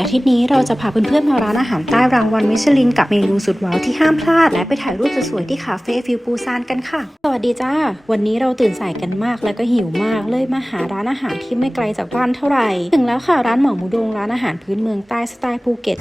อาทิตย์นี้เราจะพาเพื่อนๆมาร้านอาหารใต้รางวัลมิชลินกับเมนูสุดว้าวที่ห้ามพลาด และไปถ่ายรูปสวยๆที่คาเฟ่ฟิวปูซานกันค่ะ สวัสดีจ้า วันนี้เราตื่นสายกันมากและก็หิวมากเลยมาหาร้านอาหารที่ไม่ไกลจากบ้านเท่าไหร่ ถึงแล้วค่ะร้านหมอหมูดงร้านอาหารพื้นเมืองใต้สไตล์ภูเก็ต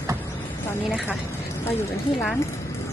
ตอนนี้นะคะ เราอยู่กันที่ร้าน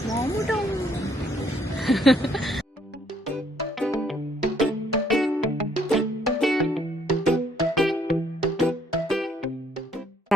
หมอหมูดง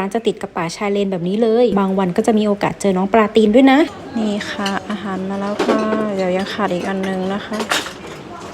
านจะติดกับป่าชายเลนแบบนี้เลย บางวันก็จะมีโอกาสเจอน้องปลาตีนด้วยนะ นี่ค่ะ อาหารมาแล้วค่ะ เดี๋ยวยังขาดอีกอันนึงนะคะ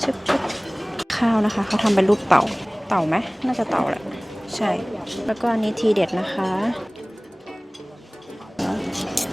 ชุบชุบข้าวนะคะเขาทำเป็นรูปเต่า เต่าไหมน่าจะเต่าแหละ ใช่ แล้วก็อันนี้ทีเด็ดนะคะ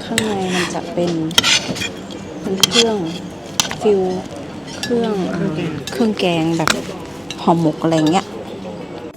ข้างในมันจะเป็นเป็นเครื่องฟิวเครื่องเครื่องแกงแบบห่อหมกอะไรเงี้ย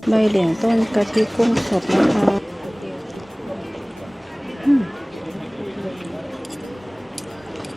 ใบเหลียงต้นกะทิกุ้งสดนะคะ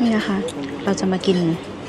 นี่นะคะ เราจะมากิน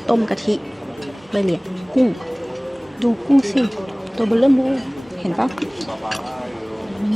ต้มกะทิใบเหลียงกุ้ง ดูกุ้งสิ ตัวเบลเริ่มเลยเห็นปะอื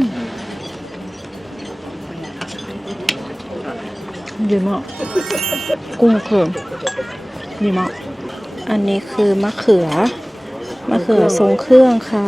มดีมาก กุ้งคือดีมาก อันนี้คือมะเขือ มะเขือทรงเครื่องค่ะ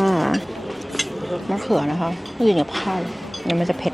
มะเขือนะคะไม่กินกับข้าวเดี๋ยวมันจะเผ็ด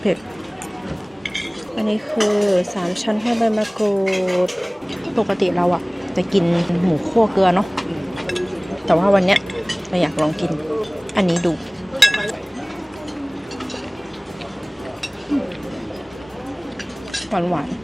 เผ็ด อันนี้คือสามชั้นให้ใบมะกรูด ปกติเราอะจะกินหมูคั่วเกลือเนาะ แต่ว่าวันเนี้ยเราอยากลองกิน อันนี้ดู หวานหวานๆ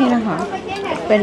นี่นะคะ เป็น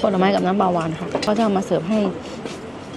ผลไม้กับน้ำบาวานค่ะเขาจะเอามาเสิร์ฟให้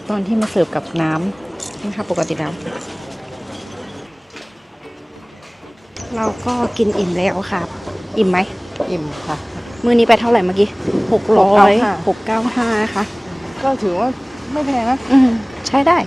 ตอนที่มาเสิร์ฟกับน้ำนะคะปกติแล้ว เราก็กินอิ่มแล้วครับอิ่มไหม อิ่มค่ะ มือนี้ไปเท่าไหร่เมื่อกี้หกร้อยห695กเก้าห้านะคะ ก็ถือว่าไม่แพงนะ อืมใช้ได้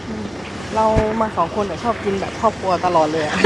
เรามาสองคนแต่ยชอบกินแบบครอบครัวตลอดเลยอะ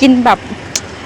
กินแบบ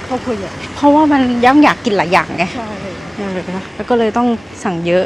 ครอบครัวใหญ่เพราะว่ามันย่ำอยากกินหลายอย่างไง ใช่เออแล้วก็เลยต้องสั่งเยอะ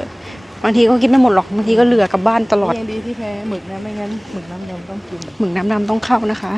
บางทีก็กินไม่หมดหรอกบางทีก็เหลือกลับบ้านตลอดยังดีที่แพ้หมึกนะไม่งั้นหมึกน้ำดำต้องกินหมึกน้ำดำต้องเข้านะคะ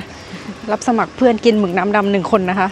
รับสมัครเพื่อนกินหมึกน้ำดำหนึ่งคนนะคะ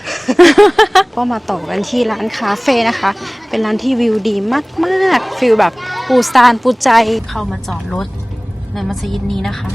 ก็มาต่อกันที่ร้านคาเฟ่นะคะ เป็นร้านที่วิวดีมากๆฟิลแบบปูซานปูใจเข้ามาจอดรถในมัสยิดนี้นะคะ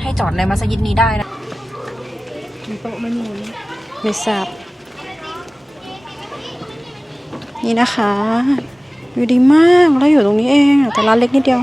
ให้จอดในมัสยิดนี้ได้นะมีโต๊ะไม่มีนี้ไม่ทราบนี่นะคะ อยู่ดีมากแล้วอยู่ตรงนี้เองแต่ร้านเล็กนิดเดียว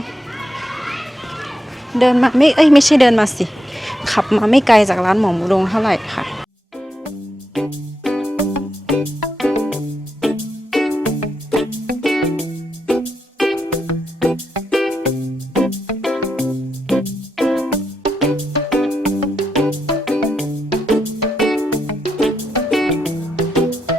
เดินมาไม่เอ้ยไม่ใช่เดินมาสิ ขับมาไม่ไกลจากร้านหมอหมูดงเท่าไหร่ค่ะ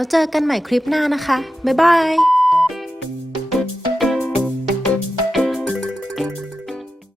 แล้วเจอกันใหม่คลิปหน้านะคะ บ๊ายบาย